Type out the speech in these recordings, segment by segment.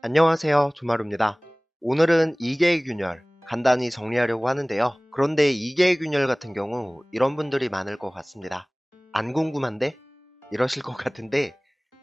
안녕하세요 조마루입니다. 오늘은 2개의 균열 간단히 정리하려고 하는데요. 그런데 2개의 균열 같은 경우 이런 분들이 많을 것 같습니다. 안 궁금한데? 이러실 것 같은데?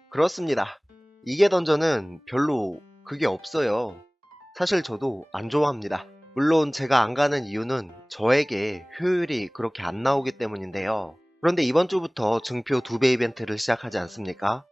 그렇습니다. 2개 던전은 별로 그게 없어요. 사실 저도 안 좋아합니다. 물론 제가 안 가는 이유는 저에게 효율이 그렇게 안 나오기 때문인데요. 그런데 이번 주부터 증표 2배 이벤트를 시작하지 않습니까?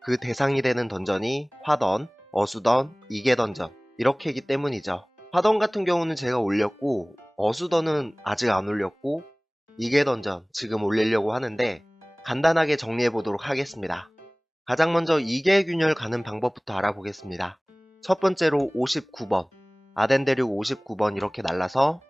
그 대상이 되는 던전이 화던, 어수던, 이계 던전 이렇게이기 때문이죠. 화던 같은 경우는 제가 올렸고 어수던은 아직 안 올렸고 이계 던전 지금 올리려고 하는데 간단하게 정리해 보도록 하겠습니다. 가장 먼저 이계 균열 가는 방법부터 알아보겠습니다. 첫 번째로 59번 아덴 대륙 59번 이렇게 날라서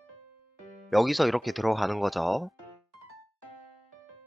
여기서 이렇게 들어가는 거죠.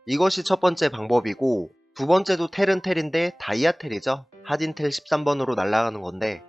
이것이 첫 번째 방법이고 두 번째도 텔은 텔인데 다이아텔이죠. 하딘텔 13번으로 날아가는 건데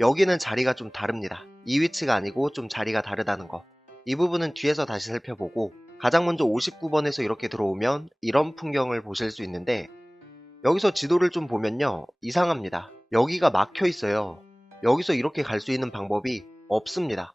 여기는 자리가 좀 다릅니다. 이 위치가 아니고 좀 자리가 다르다는 거. 이 부분은 뒤에서 다시 살펴보고 가장 먼저 59번에서 이렇게 들어오면 이런 풍경을 보실 수 있는데 여기서 지도를 좀 보면요. 이상합니다. 여기가 막혀 있어요. 여기서 이렇게 갈 수 있는 방법이 없습니다.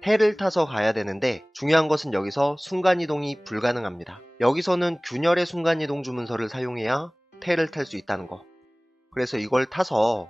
텔을 타서 가야 되는데 중요한 것은 여기서 순간이동이 불가능합니다. 여기서는 균열의 순간이동 주문서를 사용해야 텔을 탈수 있다는 거. 그래서 이걸 타서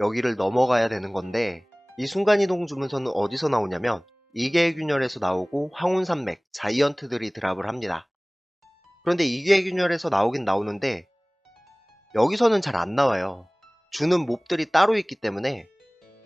여기를 넘어가야 되는 건데 이 순간이동 주문서는 어디서 나오냐면 이계의 균열에서 나오고 황혼산맥, 자이언트들이 드랍을 합니다. 그런데 이계의 균열에서 나오긴 나오는데 여기서는 잘 안 나와요. 주는 몹들이 따로 있기 때문에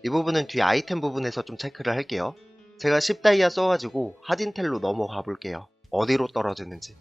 이 부분은 뒤 아이템 부분에서 좀 체크를 할게요. 제가 10다이아 써가지고 하딘텔로 넘어가 볼게요. 어디로 떨어지는지.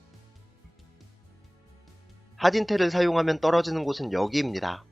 하딘텔을 사용하면 떨어지는 곳은 여기입니다.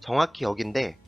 정확히 여긴데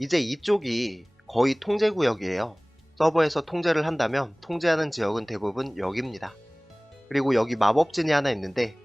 이제 이쪽이 거의 통제구역이에요. 서버에서 통제를 한다면 통제하는 지역은 대부분 여기입니다. 그리고 여기 마법진이 하나 있는데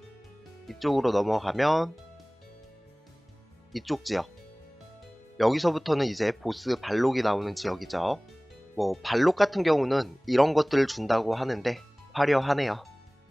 이쪽으로 넘어가면 이쪽 지역 여기서부터는 이제 보스 발록이 나오는 지역이죠. 뭐 발록 같은 경우는 이런 것들을 준다고 하는데 화려하네요.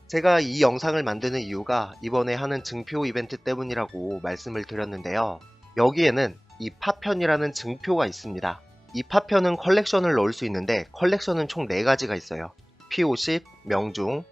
제가 이 영상을 만드는 이유가 이번에 하는 증표 이벤트 때문이라고 말씀을 드렸는데요. 여기에는 이 파편이라는 증표가 있습니다. 이 파편은 컬렉션을 넣을 수 있는데 컬렉션은 총 4가지가 있어요. P50, 명중,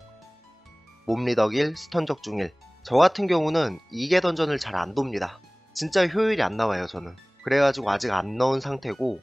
몸리덕일, 스턴적중일. 저 같은 경우는 이게 던전을 잘 안 돕니다. 진짜 효율이 안 나와요 저는. 그래가지고 아직 안 넣은 상태고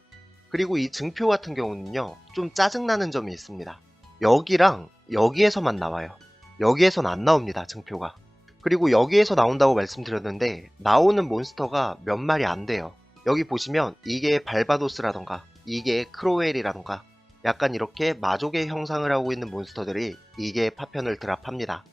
그리고 이 증표 같은 경우는요 좀 짜증나는 점이 있습니다. 여기랑 여기에서만 나와요. 여기에선 안 나옵니다 증표가. 그리고 여기에서 나온다고 말씀드렸는데 나오는 몬스터가 몇 마리 안 돼요. 여기 보시면 이게 발바도스라던가 이게 크로웰이라던가 약간 이렇게 마족의 형상을 하고 있는 몬스터들이 이게 파편을 드랍합니다.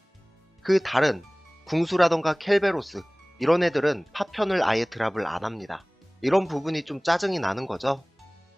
그 다른 궁수라던가 켈베로스 이런 애들은 파편을 아예 드랍을 안 합니다. 이런 부분이 좀 짜증이 나는 거죠.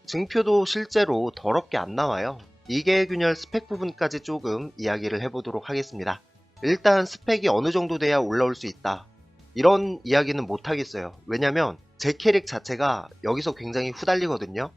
증표도 실제로 더럽게 안 나와요. 이계 균열 스펙 부분까지 조금 이야기를 해보도록 하겠습니다. 일단 스펙이 어느 정도 돼야 올라올 수 있다. 이런 이야기는 못하겠어요. 왜냐면 제 캐릭 자체가 여기서 굉장히 후달리거든요.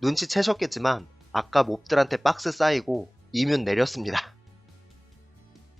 눈치채셨겠지만 아까 몹들한테 박스 쌓이고 이뮨 내렸습니다.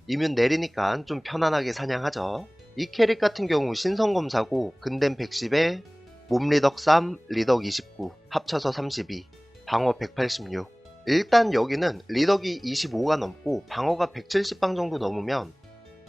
이뮨 내리니까 좀 편안하게 사냥하죠. 이 캐릭 같은 경우 신성검사고 근댐 110에 몸리덕 3, 리덕 29, 합쳐서 32, 방어 186. 일단 여기는 리덕이 25가 넘고 방어가 170방 정도 넘으면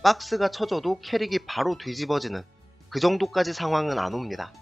박스가 쳐져도 캐릭이 바로 뒤집어지는 그 정도까지 상황은 안 옵니다.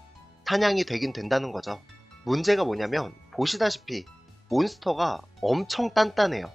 사냥이 되긴 된다는 거죠. 문제가 뭐냐면 보시다시피 몬스터가 엄청 단단해요.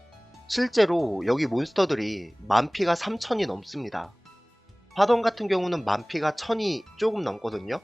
실제로 여기 몬스터들이 만피가 3000이 넘습니다. 화던 같은 경우는 만피가 1000이 조금 넘거든요.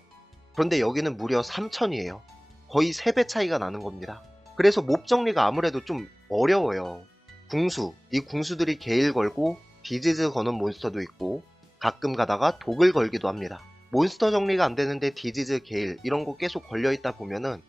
그런데 여기는 무려 3000이에요. 거의 3배 차이가 나는 겁니다. 그래서 몹 정리가 아무래도 좀 어려워요. 궁수, 이 궁수들이 게일 걸고 디지즈 거는 몬스터도 있고 가끔 가다가 독을 걸기도 합니다. 몬스터 정리가 안 되는데 디지즈, 게일 이런 거 계속 걸려있다 보면은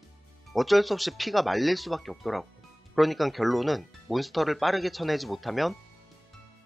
어쩔 수 없이 피가 말릴 수밖에 없더라고. 그러니까 결론은 몬스터를 빠르게 쳐내지 못하면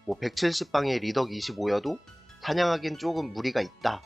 뭐 170방에 리덕 25여도 사냥하기엔 조금 무리가 있다.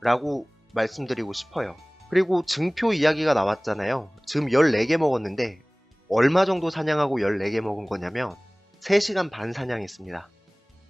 라고 말씀드리고 싶어요. 그리고 증표 이야기가 나왔잖아요. 지금 14개 먹었는데 얼마 정도 사냥하고 14개 먹은 거냐면 3시간 반 사냥했습니다.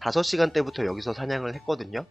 5시간 때부터 여기서 사냥을 했거든요.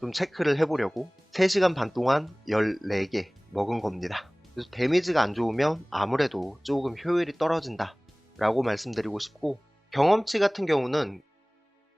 좀 체크를 해보려고 3시간 반 동안 14개 먹은 겁니다. 그래서 데미지가 안 좋으면 아무래도 조금 효율이 떨어진다 라고 말씀드리고 싶고 경험치 같은 경우는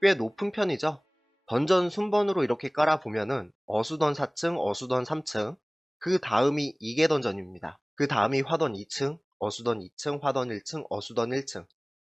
꽤 높은 편이죠. 던전 순번으로 이렇게 깔아보면은 어수던 4층, 어수던 3층, 그 다음이 이계 던전입니다. 그 다음이 화던 2층, 어수던 2층, 화던 1층, 어수던 1층.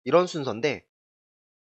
이런 순서인데,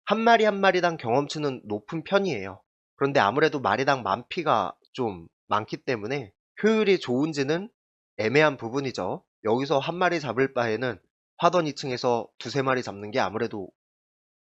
한 마리 한 마리당 경험치는 높은 편이에요. 그런데 아무래도 마리당 만피가 좀 많기 때문에 효율이 좋은지는 애매한 부분이죠. 여기서 한 마리 잡을 바에는 화던 2층에서 두세 마리 잡는 게 아무래도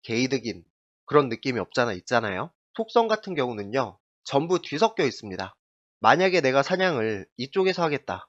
개이득인 그런 느낌이 없잖아 있잖아요. 속성 같은 경우는요. 전부 뒤섞여 있습니다. 만약에 내가 사냥을 이쪽에서 하겠다.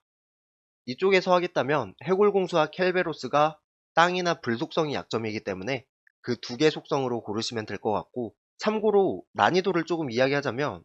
이쪽에서 하겠다면 해골공수와 켈베로스가 땅이나 불 속성이 약점이기 때문에 그 두 개 속성으로 고르시면 될 것 같고 참고로 난이도를 조금 이야기하자면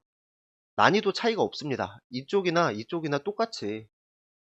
난이도 차이가 없습니다. 이쪽이나 이쪽이나 똑같이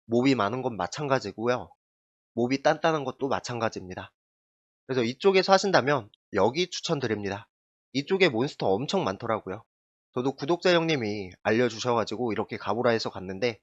몹이 많은 건 마찬가지고요. 몹이 단단한 것도 마찬가지입니다. 그래서 이쪽에서 하신다면 여기 추천드립니다. 이쪽에 몬스터 엄청 많더라고요. 저도 구독자 형님이 알려주셔가지고 이렇게 가보라 해서 갔는데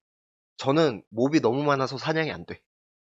저는 몹이 너무 많아서 사냥이 안 돼.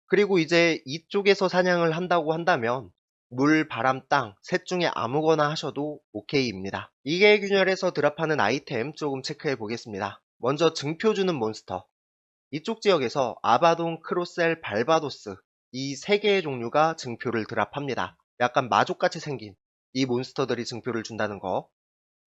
그리고 이제 이쪽에서 사냥을 한다고 한다면 물, 바람, 땅 셋 중에 아무거나 하셔도 오케이입니다. 이계 균열에서 드랍하는 아이템 조금 체크해 보겠습니다. 먼저 증표 주는 몬스터. 이쪽 지역에서 아바돈, 크로셀, 발바도스 이 세 개의 종류가 증표를 드랍합니다. 약간 마족같이 생긴 이 몬스터들이 증표를 준다는 거.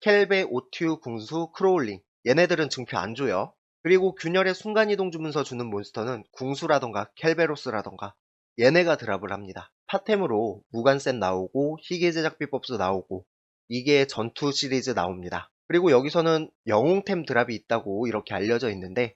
켈베, 오튜, 궁수, 크로울링 얘네들은 증표 안 줘요. 그리고 균열의 순간이동 주문서 주는 몬스터는 궁수라던가 켈베로스라던가 얘네가 드랍을 합니다. 파템으로 무관센 나오고 희귀 제작 비법도 나오고 이게 전투 시리즈 나옵니다. 그리고 여기서는 영웅템 드랍이 있다고 이렇게 알려져 있는데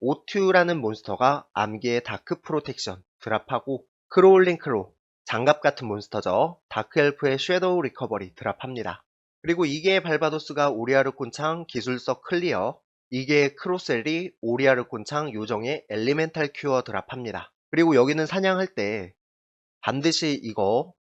오튜라는 몬스터가 암기의 다크 프로텍션 드랍하고 크로울링 크로 장갑 같은 몬스터죠. 다크 엘프의 섀도우 리커버리 드랍합니다. 그리고 이게 발바도스가 오리아르 콘창 기술석 클리어 이게 크로셀이 오리아르 콘창 요정의 엘리멘탈 큐어 드랍합니다. 그리고 여기는 사냥할 때 반드시 이거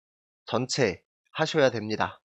전체 하셔야 됩니다.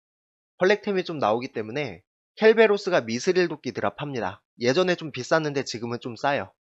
헐렉템이 좀 나오기 때문에 켈베로스가 미스릴 도끼 드랍합니다. 예전에 좀 비쌌는데 지금은 좀 싸요.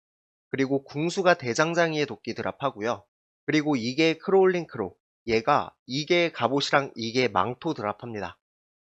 그리고 궁수가 대장장이의 도끼 드랍하고요. 그리고 이게 크로울링 크로 얘가 이게 갑옷이랑 이게 망토 드랍합니다.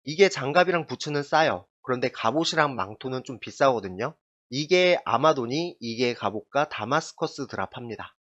이게 장갑이랑 부츠는 싸요. 그런데 갑옷이랑 망토는 좀 비싸거든요. 이게 아마도니 이게 갑옷과 다마스커스 드랍합니다.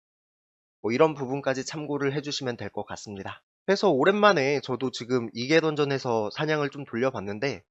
뭐 이런 부분까지 참고를 해주시면 될 것 같습니다. 그래서 오랜만에 저도 지금 이계 던전에서 사냥을 좀 돌려봤는데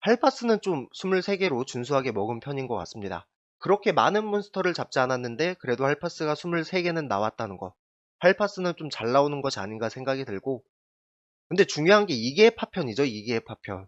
할파스는 좀 23개로 준수하게 먹은 편인 것 같습니다. 그렇게 많은 몬스터를 잡지 않았는데 그래도 할파스가 23개는 나왔다는 거. 할파스는 좀 잘 나오는 것이 아닌가 생각이 들고 근데 중요한 게 이게 파편이죠. 이게 파편.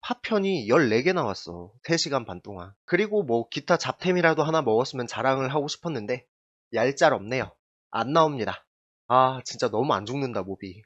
파편이 14개 나왔어. 3시간 반 동안. 그리고 뭐 기타 잡템이라도 하나 먹었으면 자랑을 하고 싶었는데 얄짤 없네요. 안 나옵니다. 아 진짜 너무 안 죽는다 몹이.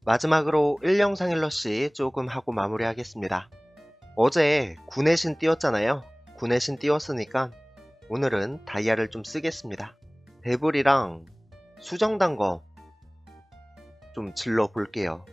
마지막으로 1영상 일러시 조금 하고 마무리하겠습니다. 어제 군의 신 띄웠잖아요. 군의 신 띄웠으니까 오늘은 다이아를 좀 쓰겠습니다. 데블이랑 수정단거 좀 질러 볼게요.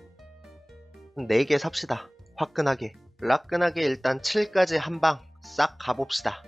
4개 삽시다. 화끈하게. 라끈하게 일단 7까지 한 방 싹 가봅시다.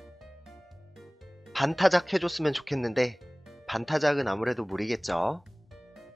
반타작 해줬으면 좋겠는데 반타작은 아무래도 무리겠죠.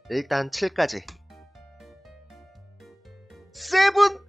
일단 7까지. 세븐!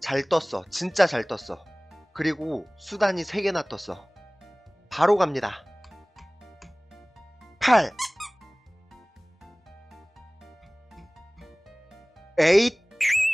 잘 떴어. 진짜 잘 떴어. 그리고 수단이 3개나 떴어. 바로 갑니다. 8 8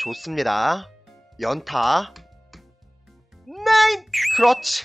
좋습니다. 연타. 9 그렇지.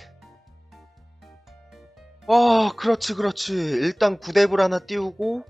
어 그렇지 그렇지. 일단 9대불 하나 띄우고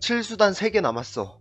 7수단 3개 남았어.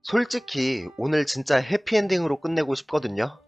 솔직히 오늘 진짜 해피엔딩으로 끝내고 싶거든요.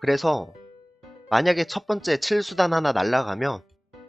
그래서 만약에 첫 번째 7수단 하나 날라가면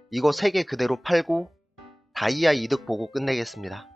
이거 3개 그대로 팔고 다이아 이득 보고 끝내겠습니다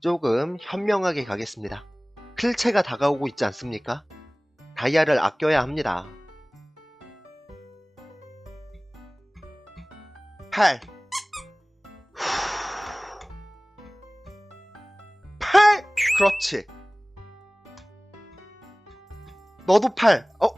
조금 현명하게 가겠습니다 필체가 다가오고 있지 않습니까? 다이아를 아껴야 합니다. 8 8 그렇지 너도 8 어?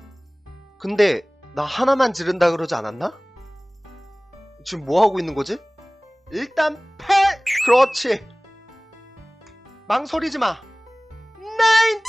근데 나 하나만 지른다 그러지 않았나? 지금 뭐 하고 있는 거지? 일단 팔! 그렇지! 망설이지 마! 나인!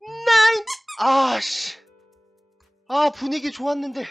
나인! 아씨. 아, 분위기 좋았는데.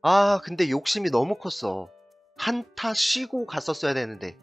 아, 근데 욕심이 너무 컸어. 한타 쉬고 갔었어야 되는데.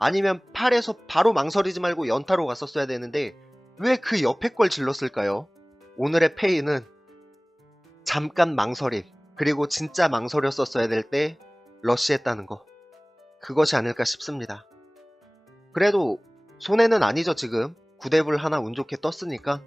아니면 8에서 바로 망설이지 말고 연타로 갔었어야 되는데, 왜 그 옆에 걸 질렀을까요? 오늘의 페이는 잠깐 망설임, 그리고 진짜 망설였었어야 될 때 러쉬했다는 거. 그것이 아닐까 싶습니다. 그래도 손해는 아니죠, 지금. 구대불 하나 운 좋게 떴으니까.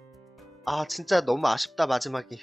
아, 진짜 너무 아쉽다, 마지막이.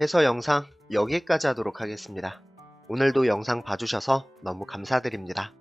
해서 영상 여기까지 하도록 하겠습니다. 오늘도 영상 봐주셔서 너무 감사드립니다.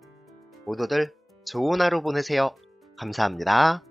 모두들 좋은 하루 보내세요. 감사합니다.